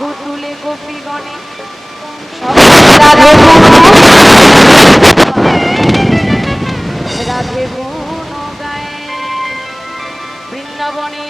বাহু তুলে গোপীগণে রাধে বৃন্দাবনে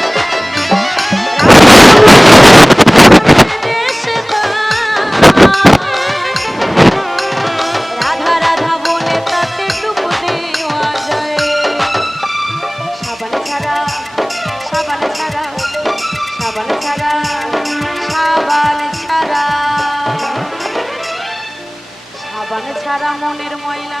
সাবান ছাড়া মনের ময়লা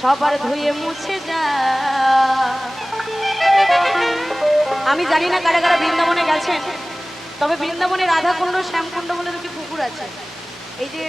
সবার ধুয়ে মুছে যা। আমি জানি না কারা কারা বৃন্দাবনে গেছেন, তবে বৃন্দাবনে রাধাকুণ্ড, শ্যামকুণ্ড বলে দুটি পুকুর আছে। এই যে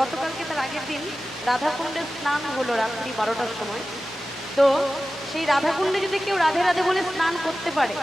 গতকালকে তার আগের দিন রাধাকুণ্ডে স্নান হলো রাত্রি বারোটার সময়। তো সেই রাধাকুণ্ডে যদি কেউ রাধে রাধে বলে স্নান করতে পারে,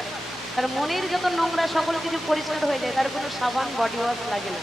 তার মনের যত নোংরা সকল কিছু পরিষ্কার হয়ে যায়, তার কোনো সাবান বডি ওয়াশ লাগে না।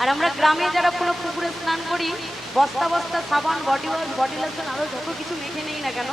আর আমরা গ্রামে যারা কোনো পুকুরে স্নান করি, বস্তা বস্তা সাবান, বডি ওয়াশ, বডি লোশন আরও যত কিছু মেখে নেই না কেন,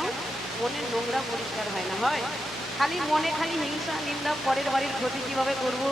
মনের নোংরা পরিষ্কার হয় না, হয়? খালি মনে খালি হিংসা, নিন্দা, পরের বাড়ির ক্ষতি কীভাবে করব?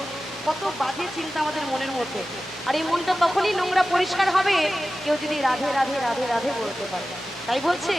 কত বাজে চিন্তা আমাদের মনের মধ্যে। আর এই মনটা তখনই নোংরা পরিষ্কার হবে, কেউ যদি রাধে রাধে রাধে রাধে বলতে পারে। তাই বলছে,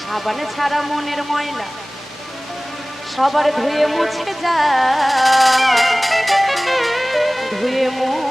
সাবানে ছাড়া মনের ময়লা, সবার ধুয়ে মুছে যা, ধুয়ে যায়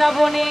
বৃন্দাবনে।